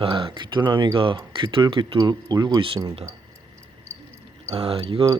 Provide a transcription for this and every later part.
아, 귀뚜라미가 귀뚤귀뚤 울고 있습니다. 아, 이거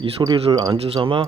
이 소리를 안주 삼아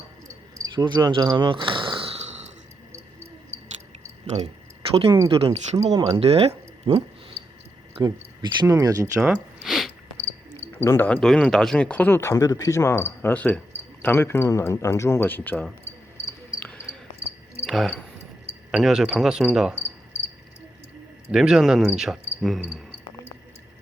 소주 한 잔 하면 크... 아이, 초딩들은 술 먹으면 안 돼? 응? 그 미친놈이야 진짜. 넌 나, 너희는 나중에 커서 담배도 피지 마. 알았어요? 담배 피우면 안, 안 좋은 거야 진짜. 아, 안녕하세요. 반갑습니다. 냄새 안 나는 샷. 음.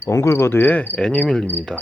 엉글버드의 애니밀입니다.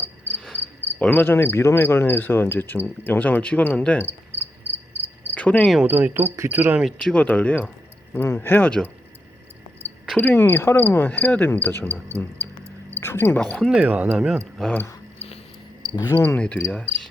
얼마 전에 미럼에 관련해서 이제 좀 영상을 찍었는데 초딩이 오더니 또 귀뚜라미 찍어달래요. 음, 해야죠. 초딩이 하라면 해야 됩니다. 저는. 음. 초딩이 막 혼내요. 안 하면 아 무서운 애들이야. 씨.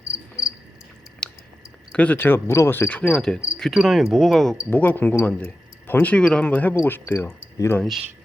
그래서 제가 물어봤어요. 초딩한테 귀뚜라미 뭐가 뭐가 궁금한데 번식을 한번 해보고 싶대요. 이런 씨.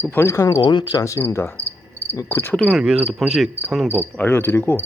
그 번식하는 거 어렵지 않습니다. 그 초등을 위해서도 번식하는 법 알려드리고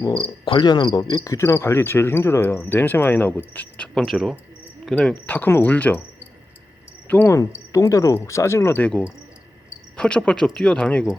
뭐 관리하는 법. 이 귀뚜라미 관리 제일 힘들어요. 냄새 많이 나고 첫, 첫 번째로. 그다음에 다 크면 울죠. 똥은 똥대로 싸질러 대고 펄쩍펄쩍 뛰어다니고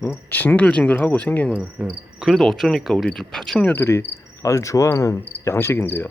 어? 징글징글하고 생긴 거는 예. 그래도 어쩌니까 우리들 파충류들이 아주 좋아하는 양식인데요.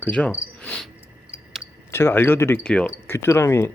그죠? 제가 알려드릴게요. 귀뚜라미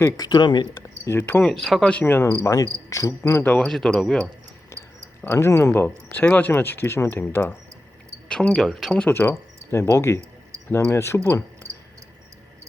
그 귀뚜라미 이제 통에 사가시면은 많이 죽는다고 하시더라고요. 안 죽는 법 세 가지만 지키시면 됩니다. 청결, 청소죠. 네, 먹이, 그 다음에 수분.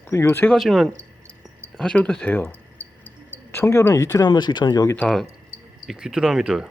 그 요 세 가지만 하셔도 돼요. 청결은 이틀에 한 번씩 저는 여기 다 이 귀뚜라미들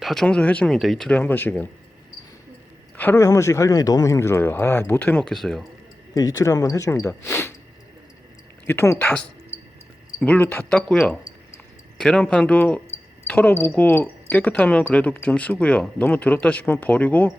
다 청소해 줍니다. 이틀에 한 번씩은. 하루에 한 번씩 하려니 너무 힘들어요. 아, 못 해 먹겠어요. 이틀에 한 번 해줍니다. 이 통 다 물로 다 닦고요. 계란판도 털어보고 깨끗하면 그래도 좀 쓰고요. 너무 더럽다 싶으면 버리고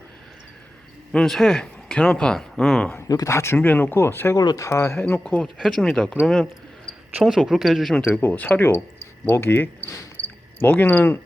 이건 새 계란판 어, 이렇게 다 준비해 놓고 새 걸로 다 해놓고 해줍니다. 그러면 청소 그렇게 해주시면 되고 사료 먹이 먹이는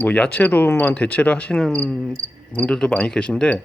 뭐 야채로만 대체를 하시는 분들도 많이 계신데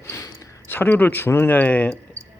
사료를 주느냐에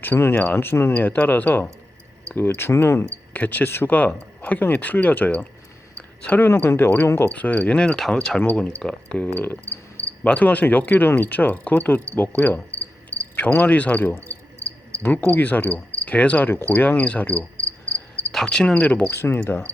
주느냐 안 주느냐에 따라서 그 죽는 개체 수가 확연히 틀려져요. 사료는 근데 어려운 거 없어요. 얘네들 다잘 먹으니까 그 마트 가시면 엿기름 있죠. 그것도 먹고요. 병아리 사료, 물고기 사료, 개 사료, 고양이 사료 닥치는 대로 먹습니다.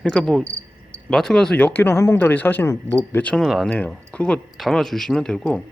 그러니까 뭐 마트 가서 엿기름 한 봉다리 사시면 뭐 몇천 원 안 해요. 그거 담아 주시면 되고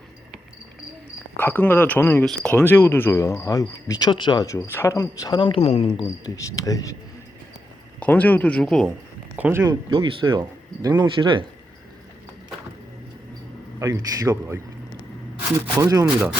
가끔가다 저는 이거 건새우도 줘요. 아유 미쳤죠 아주 사람 사람도 먹는 건데 에이. 건새우도 주고 건새우 여기 있어요. 냉동실에. 아이고 쥐가 뭐야 이거. 건새우입니다.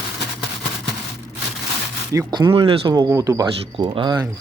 이거 국물 내서 먹으면 또 맛있고. 아이고.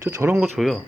저 저런 거 줘요.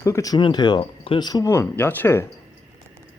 그렇게 주면 돼요. 그 수분 야채.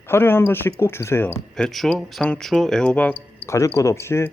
하루에 한 번씩 꼭 주세요. 배추 상추 애호박 가릴 것 없이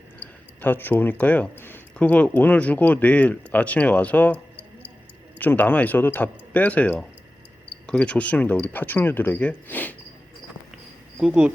다 좋으니까요. 그걸 오늘 주고 내일 아침에 와서 좀 남아 있어도 다 빼세요. 그게 좋습니다. 우리 파충류들에게. 그리고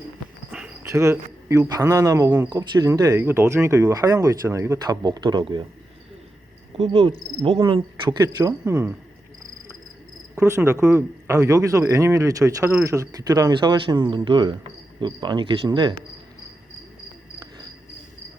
제가 이 바나나 먹은 껍질인데 이거 넣어주니까 이거 하얀 거 있잖아요. 이거 다 먹더라고요. 그거 뭐 먹으면 좋겠죠? 음. 그렇습니다. 그 아, 여기서 애니밀리 저희 찾아주셔서 귀뚜라미 사가시는 분들 많이 계신데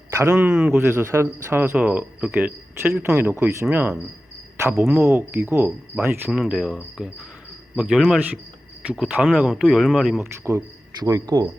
다른 곳에서 사, 사서 이렇게 체주통에 넣고 있으면 다 못 먹이고 많이 죽는데요. 그막열 마리씩 죽고 다음날 가면 또 열 마리 막 죽고 죽어 있고.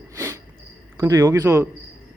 근데 여기서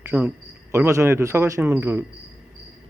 좀 얼마 전에도 사가시는 분들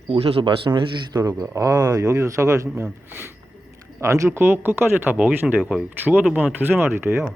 오셔서 말씀을 해주시더라고요. 아 여기서 사가시면 안 죽고 끝까지 다 먹이신대요 거의 죽어도 보면 두세 마리래요.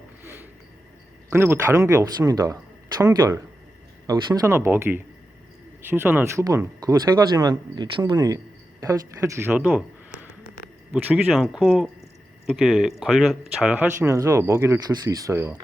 근데 뭐 다른 게 없습니다. 청결 하고 신선한 먹이, 신선한 수분 그거 세 가지만 충분히 해, 해 주셔도 뭐 죽이지 않고 이렇게 관리 잘 하시면서 먹이를 줄 수 있어요.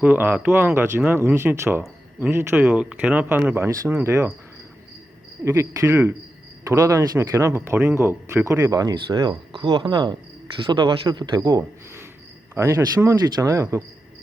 그, 아, 또 한 가지는 은신처. 은신처 요 계란판을 많이 쓰는데요. 여기 길 돌아다니시면 계란판 버린 거 길거리에 많이 있어요. 그거 하나 주워다가 하셔도 되고, 아니시면 신문지 있잖아요. 그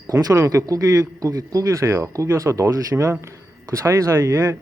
공처럼 이렇게 꾸기, 꾸기, 꾸기세요. 꾸겨서 넣어주시면 그 사이사이에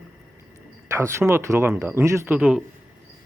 다 숨어 들어갑니다. 은신처도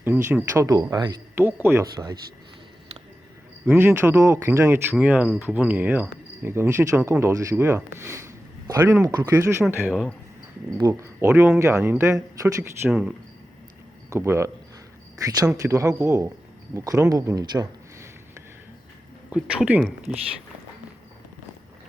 은신처도 아이 또 꼬였어 아이 은신처도 굉장히 중요한 부분이에요. 그러니까 은신처는 꼭 넣어주시고요. 관리는 뭐 그렇게 해주시면 돼요. 뭐 어려운 게 아닌데 솔직히 좀 그 뭐야 귀찮기도 하고 뭐 그런 부분이죠. 그 초딩 이씨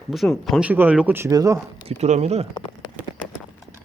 무슨 번식을 하려고 집에서 귀뚜라미를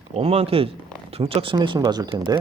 엄마한테 등짝 스매싱 맞을 텐데.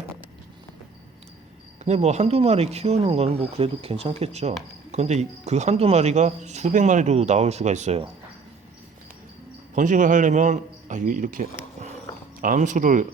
근데 뭐 한두 마리 키우는 건 뭐 그래도 괜찮겠죠. 근데 이- 그 한두 마리가 수백 마리로 나올 수가 있어요. 번식을 하려면 아, 이- 이렇게 암수를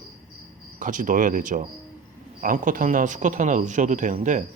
같이 넣어야 되죠. 암컷 하나, 수컷 하나 넣으셔도 되는데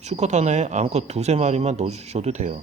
수컷 하나에 암컷 두세 마리만 넣어주셔도 돼요.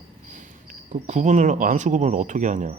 그 구분을 암수 구분을 어떻게 하냐?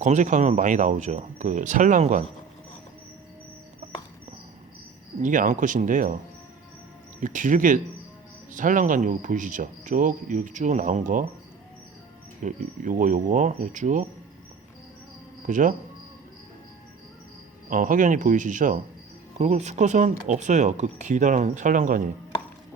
검색하면 많이 나오죠. 그 산란관 이게 암컷인데요. 이 길게 산란관 여기 보이시죠? 쭉 여기 쭉 나온 거 요, 요거 요거 요 쭉 그죠? 어, 확연히 보이시죠? 그리고 수컷은 없어요. 그 기다란 산란관이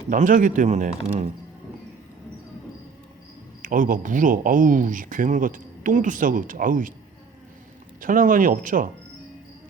남자기 때문에. 음. 아우 막 물어. 아우 이 괴물 같은 똥도 싸고. 아우 이- 산란관이 없죠.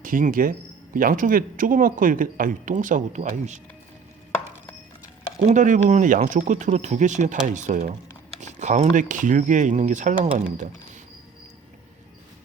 긴 게. 그 양쪽에 조그맣고 이렇게 아유 똥 싸고 또 아유 씨. 꽁다리 부분에 양쪽 끝으로 두 개씩은 다 있어요. 기- 가운데 길게 있는 게 산란관입니다.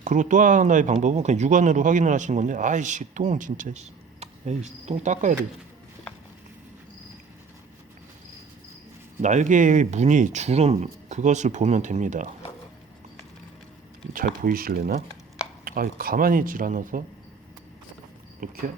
그리고 또 하나의 방법은 그냥 육안으로 확인을 하시는 건데 아이씨 똥 진짜 씨. 에이 똥 닦아야 돼. 날개의 무늬, 주름 그것을 보면 됩니다. 잘 보이실래나? 아 가만히 있질 않아서 이렇게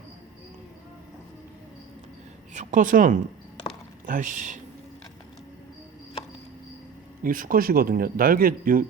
수컷은 아이씨 이게 수컷이거든요. 날개 요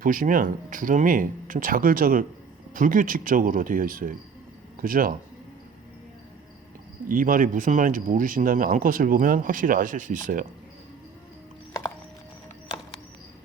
보시면 주름이 좀 자글자글 불규칙적으로 되어 있어요. 그죠? 이 말이 무슨 말인지 모르신다면 암컷을 보면 확실히 아실 수 있어요.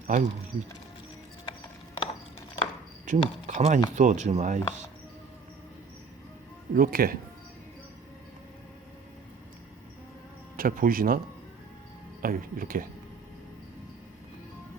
아유, 이- 좀 가만히 있어 좀 아이씨. 이렇게 잘 보이시나? 아유 이렇게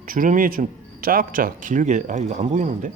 주름이 좀 쫙쫙 길게 아 이거 안 보이는데?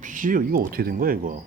빛이 이거 어떻게 된 거야 이거?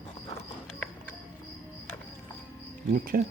이렇게?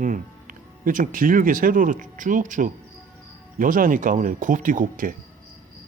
음. 이게 좀 길게 세로로 쭉쭉 여자니까 아무래도 곱디 곱게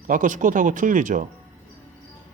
아까 수컷하고 틀리죠?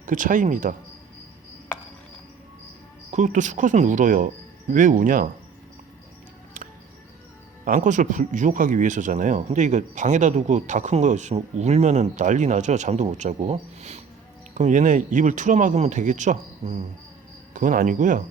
그 차이입니다. 그리고 또 수컷은 울어요. 왜 우냐? 암컷을 불- 유혹하기 위해서잖아요. 근데 이거 방에다 두고 다 큰거 있으면 울면은 난리 나죠. 잠도 못 자고. 그럼 얘네 입을 틀어막으면 되겠죠? 음, 그건 아니고요.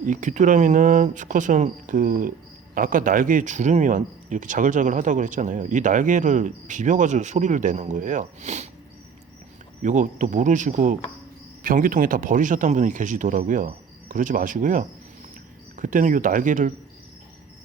이 귀뚜라미는 수컷은 그 아까 날개에 주름이 완- 이렇게 자글자글 하다고 했잖아요. 이 날개를 비벼가지고 소리를 내는 거예요. 이거 또 모르시고 변기통에 다 버리셨던 분이 계시더라고요. 그러지 마시고요. 그때는 요 날개를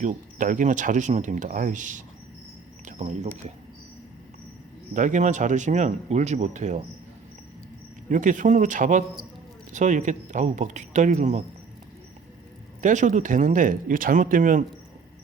요 날개만 자르시면 됩니다. 아이씨. 잠깐만 이렇게. 날개만 자르시면 울지 못해요. 이렇게 손으로 잡아서 이렇게 아우 막 뒷다리로 막 떼셔도 되는데 이거 잘못되면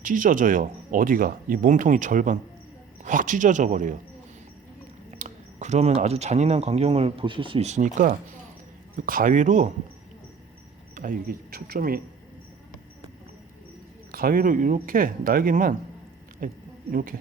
찢어져요. 어디가 이 몸통이 절반 확 찢어져 버려요. 그러면 아주 잔인한 광경을 보실 수 있으니까 가위로 아 이게 초점이 가위로 이렇게 날개만 이렇게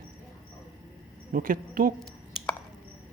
이렇게 뚝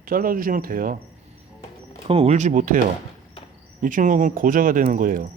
잘라주시면 돼요. 그러면 울지 못해요. 이 친구는 고자가 되는 거예요.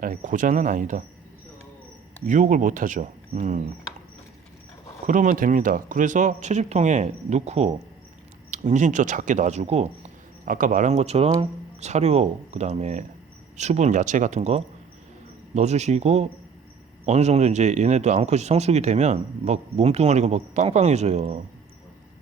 아니 고자는 아니다. 유혹을 못하죠. 음. 그러면 됩니다. 그래서 채집통에 넣고 은신처 작게 놔주고 아까 말한 것처럼 사료 그 다음에 수분 야채 같은 거 넣어주시고 어느 정도 이제 얘네도 암컷이 성숙이 되면 막 몸뚱아리가 막 빵빵해져요.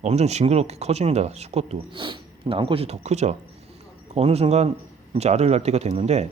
엄청 징그럽게 커집니다. 수컷도. 근데 암컷이 더 크죠. 어느 순간 이제 알을 낳을 때가 됐는데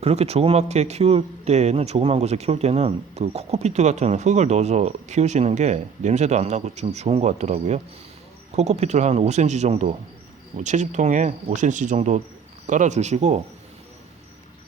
그렇게 조그맣게 키울 때는 조그만 곳에 키울 때는 그 코코피트 같은 흙을 넣어서 키우시는 게 냄새도 안 나고 좀 좋은 것 같더라고요. 코코피트를 한 5cm 정도 뭐 채집통에 5cm 정도 깔아주시고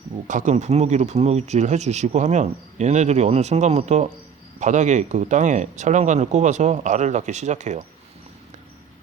뭐 가끔 분무기로 분무질 해주시고 하면 얘네들이 어느 순간부터 바닥에 그 땅에 산란관을 꼽아서 알을 낳기 시작해요.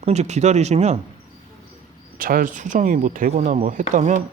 이제 기다리시면 잘 수정이 뭐 되거나 뭐 했다면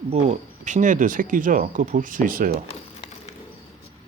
뭐 피네드 새끼죠. 그거 볼 수 있어요.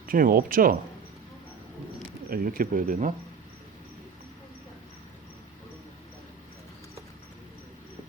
지금 없죠? 이렇게 보여야 되나?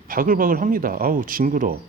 바글바글 합니다. 아우 징그러.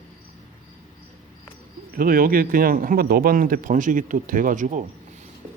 저도 여기 그냥 한번 넣어봤는데 번식이 또 돼가지고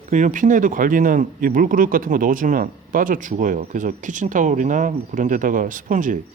그 이런 피네드 관리는 이 물그릇 같은 거 넣어주면 빠져 죽어요. 그래서 키친타올이나 뭐 그런 데다가 스펀지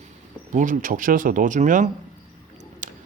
물을 적셔서 넣어주면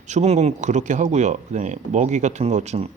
수분 공급 그렇게 하고요. 그다음에 먹이 같은 거좀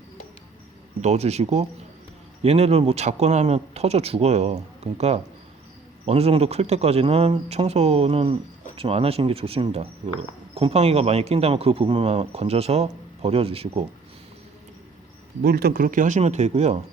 넣어주시고 얘네들 뭐 잡거나 하면 터져 죽어요. 그러니까 어느 정도 클 때까지는 청소는 좀 안 하시는 게 좋습니다. 그 곰팡이가 많이 낀다면 그 부분만 건져서 버려주시고 뭐 일단 그렇게 하시면 되고요.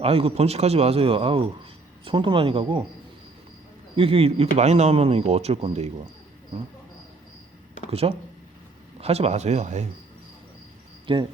아 이거 번식하지 마세요. 아우 손도 많이 가고 이렇게 이렇게 많이 나오면 이거 어쩔 건데 이거, 응? 그죠? 하지 마세요. 에이. 이제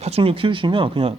파충류 키우시면 그냥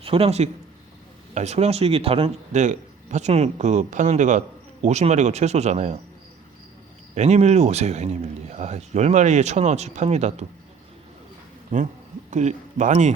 소량씩 아니 소량씩이 다른 데 파충류 그 파는 데가 50마리가 최소잖아요. 애니밀리 오세요, 애니밀리. 아, 10마리에 천 원씩 팝니다, 또. 응? 그 많이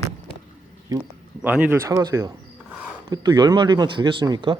요- 많이들 사가세요. 그또 10마리만 주겠습니까?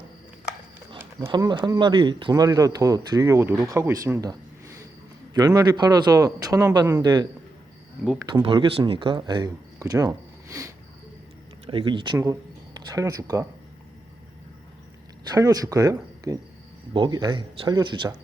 한, 한 마리, 두 마리라도 더 드리려고 노력하고 있습니다. 10마리 팔아서 천 원 받는데 뭐 돈 벌겠습니까? 에휴, 그죠? 아, 이거 이 친구 살려줄까? 살려줄까요? 그 먹이, 에이, 살려주자.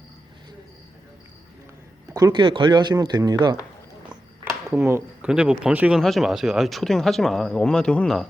그렇게 관리하시면 됩니다. 그 뭐 근데 뭐 번식은 하지 마세요. 아이 초딩 하지 마. 엄마한테 혼나.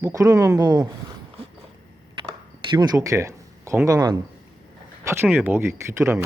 뭐 그러면 뭐 기분 좋게 건강한 파충류의 먹이 귀뚜라미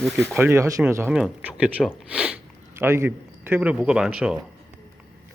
이렇게 관리하시면서 하면 좋겠죠. 아 이게 테이블에 뭐가 많죠.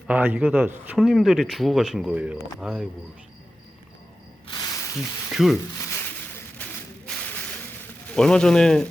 아 이거 다 손님들이 주고 가신 거예요. 아이고 이 귤. 얼마 전에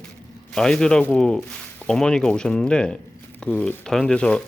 아이들하고 어머니가 오셨는데 그 다른 데서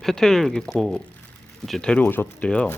페테일 기코 이제 데려오셨대요.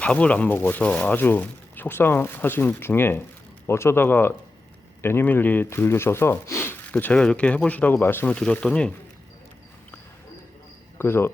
밥을 안 먹어서 아주 속상하신 중에 어쩌다가 애니밀리 들르셔서 그 제가 이렇게 해보시라고 말씀을 드렸더니 그래서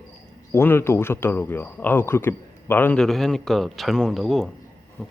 오늘 또 오셨더라고요. 아우 그렇게 말한 대로 하니까 잘 먹는다고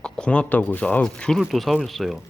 고맙다고 해서 아우 귤을 또 사오셨어요.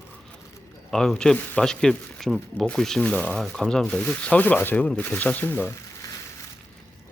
아유, 제 맛있게 좀 먹고 있습니다. 아, 감사합니다. 이거 사오지 마세요. 근데 괜찮습니다.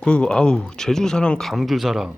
그리고 아우, 제주 사랑, 감귤 사랑.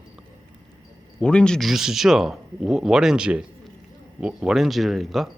오렌지 주스죠? 오, 와렌지. 오, 와렌지인가?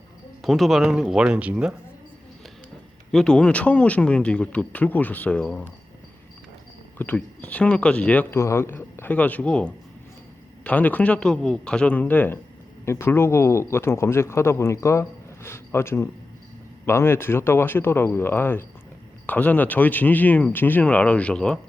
본토 발음이 와렌지인가? 이것도 오늘 처음 오신 분인데 이걸 또 들고 오셨어요. 그것도 생물까지 예약도 하, 해가지고 다른데 큰 샵도 뭐 가셨는데 이 블로그 같은 거 검색하다 보니까 아 좀 마음에 드셨다고 하시더라고요. 아 감사합니다. 저희 진심 진심을 알아주셔서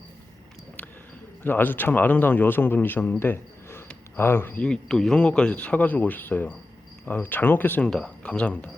그래서 아주 참 아름다운 여성분이셨는데 아유 이- 또 이런 것까지 사가지고 오셨어요. 아유 잘 먹겠습니다. 감사합니다.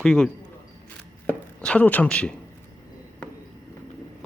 그리고 사조 참치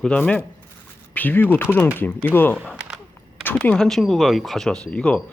그 다음에 비비고 토종김 이거 초딩 한 친구가 가져왔어요. 이거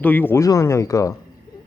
너 이거 어디서 났냐 니까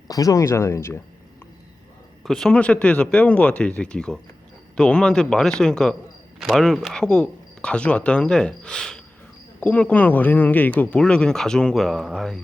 구성이잖아요 이제 그 선물 세트에서 빼온 것 같아 이 새끼 이거. 너 엄마한테 말했으니까 말을 하고 가져왔다는데 꼬물꼬물 거리는 게 이거 몰래 그냥 가져온 거야. 아이.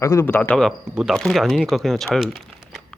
아 근데 뭐, 나, 나, 뭐 나쁜 게 아니니까 그냥 잘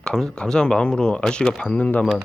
감, 감사한 마음으로 아저씨가 받는다만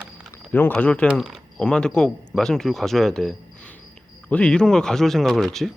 이런 거 가져올 땐 엄마한테 꼭 말씀드리고 가져야 돼. 어떻게 이런 걸 가져올 생각을 했지?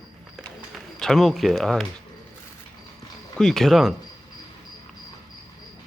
잘 먹을게. 아이. 그이 계란. 이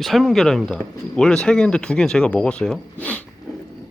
삶은 계란입니다. 원래 세 개인데 두 개는 제가 먹었어요.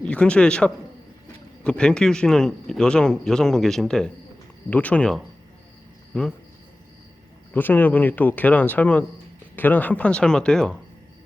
이 근처에 샵 그 뱀 키우시는 여성 여성분 계신데 노처녀, 응? 노처녀분이 또 계란 삶아 계란 한 판 삶았대요.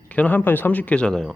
계란 한 판이 30개잖아요.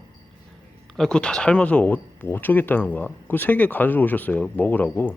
아 그거 다 삶아서 어, 뭐 어쩌겠다는 거야? 그 세 개 가져오셨어요. 먹으라고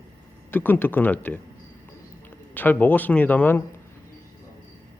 뜨끈뜨끈할 때. 잘 먹었습니다만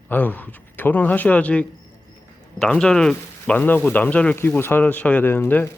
아유 결혼하셔야지 남자를 만나고 남자를 끼고 사셔야 되는데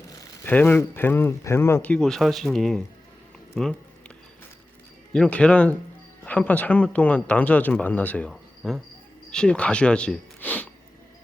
뱀을 뱀 뱀만 끼고 사시니 응? 이런 계란 한 판 삶을 동안 남자 좀 만나세요. 예? 시집 가셔야지.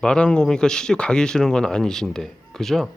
말하는 거 보니까 시집 가기 싫은 건 아니신데, 그죠?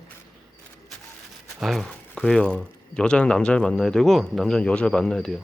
아유, 그래요. 여자는 남자를 만나야 되고 남자는 여자를 만나야 돼요.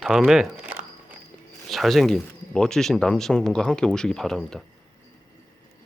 다음에 잘생긴 멋지신 남성분과 함께 오시기 바랍니다.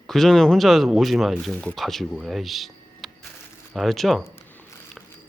그 전에 혼자 오지 마 이런 거 가지고 에이씨 알죠?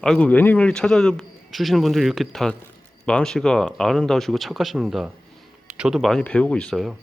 아이고 웬일을 찾아주시는 분들이 이렇게 다 마음씨가 아름다우시고 착하십니다. 저도 많이 배우고 있어요.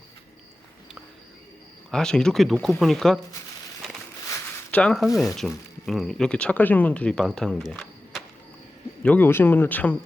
아, 참 이렇게 놓고 보니까 짠하네 좀. 음, 이렇게 착하신 분들이 많다는 게 여기 오신 분들 참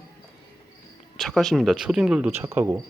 착하십니다. 초딩들도 착하고.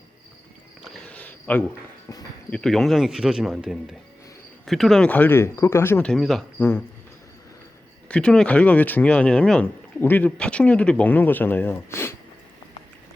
아이고, 이또 영상이 길어지면 안 되는데. 귀뚜라미 관리 그렇게 하시면 됩니다. 음. 귀뚜라미 관리가 왜 중요하냐면 우리들 파충류들이 먹는 거잖아요.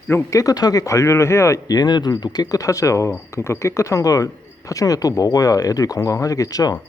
이런 깨끗하게 관리를 해야 얘네들도 깨끗하죠. 그러니까 깨끗한 걸 파충류가 또 먹어야 애들이 건강하겠죠.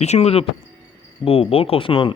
이 친구들 뭐 먹을 거 없으면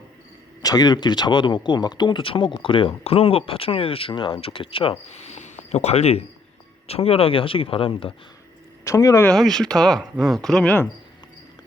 자기들끼리 잡아도 먹고 막 똥도 처먹고 그래요. 그런 거 파충류에게 주면 안 좋겠죠. 관리 청결하게 하시기 바랍니다. 청결하게 하기 싫다. 응, 그러면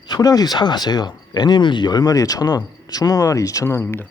소량씩 사가세요. 애니멀 10마리에 1,000원, 20마리 2,000원입니다.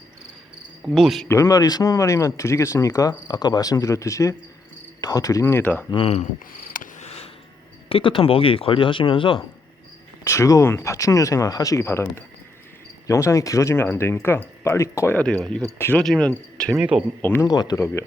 뭐 10마리, 20마리만 드리겠습니까? 아까 말씀드렸듯이 더 드립니다. 음. 깨끗한 먹이 관리하시면서 즐거운 파충류 생활 하시기 바랍니다. 영상이 길어지면 안 되니까 빨리 꺼야 돼요. 이거 길어지면 재미가 없, 없는 것 같더라고요.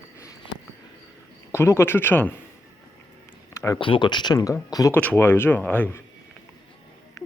구독과 추천. 아, 구독과 추천인가? 구독과 좋아요죠. 아유,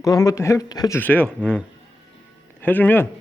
그거 한번 해, 해주세요. 응. 해주면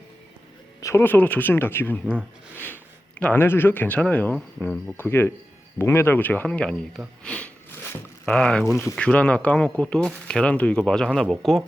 서로 서로 좋습니다. 기분이. 응. 안 해주셔도 괜찮아요. 응, 뭐 그게 목 매달고 제가 하는 게 아니니까. 아, 오늘 또 귤 하나 까먹고 또 계란도 이거 마저 하나 먹고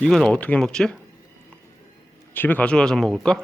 이건 어떻게 먹지? 집에 가져가서 먹을까?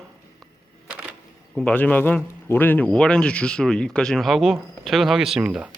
그럼 마지막은 오렌지, 오렌지 주스로 이까지는 하고 퇴근하겠습니다.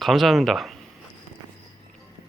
감사합니다.